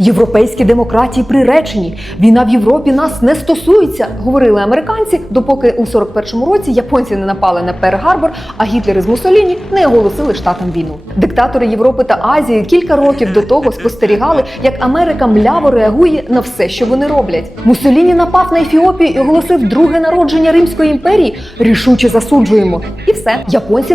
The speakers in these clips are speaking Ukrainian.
Європейські демократії приречені. Війна в Європі нас не стосується, говорили американці, допоки у 41-му році японці не напали на Перл-Гарбор, а Гітлер із Муссоліні не оголосили штатам війну. Диктатори Європи та Азії кілька років до того спостерігали, як Америка мляво реагує на все, що вони роблять. Муссоліні напав на Ефіопію і оголосив друге народження Римської імперії. Рішуче засуджуємо. І все. Японці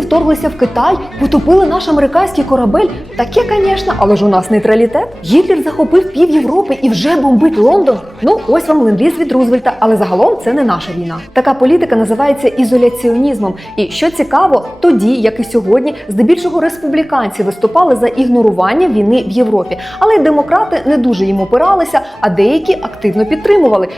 вторглися в Китай, потопили наш американський корабель. Таке, звісно, але ж у нас нейтралітет. Гітлер захопив пів Європи і вже бомбить Лондон. Ну, ось вам ленд-ліз від Рузвельта, але загалом це не наша війна. Така політика називається ізоляціонізмом. І що цікаво, тоді, як і сьогодні, здебільшого республіканці виступали за ігнорування війни в Європі. Але й демократи не дуже їм опиралися, а деякі активно підтримували.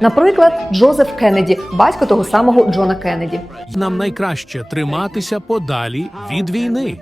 Наприклад, Джозеф Кеннеді, батько того самого Джона Кеннеді. Нам найкраще триматися подалі від війни.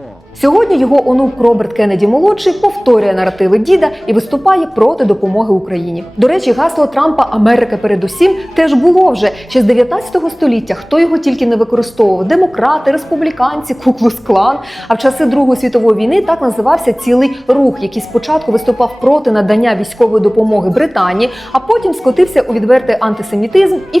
Сьогодні його онук Роберт Кеннеді молодший повторює наративи діда і виступає проти допомоги Україні. До речі, гасло Трампа Америка передусім теж було вже ще з 19 століття. Хто його тільки не використовував: демократи, республіканці, куклус клан. А в часи Другої світової війни так називався цілий рух, який спочатку виступав проти надання військової допомоги Британії, а потім скотився у відвертий антисемітизм і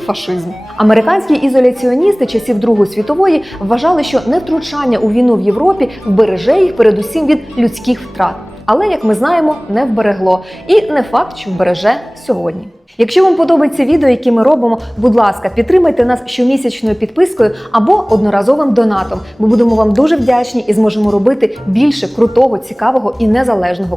фашизм. Американські ізоляціоністи часів Другої світової вважали, що невтручання у війну в Європі вбереже їх передусім від людських втрат. Але, як ми знаємо, не вберегло. І не факт, що вбереже сьогодні. Якщо вам подобається відео, які ми робимо, будь ласка, підтримайте нас щомісячною підпискою або одноразовим донатом. Ми будемо вам дуже вдячні і зможемо робити більше крутого, цікавого і незалежного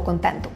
контенту.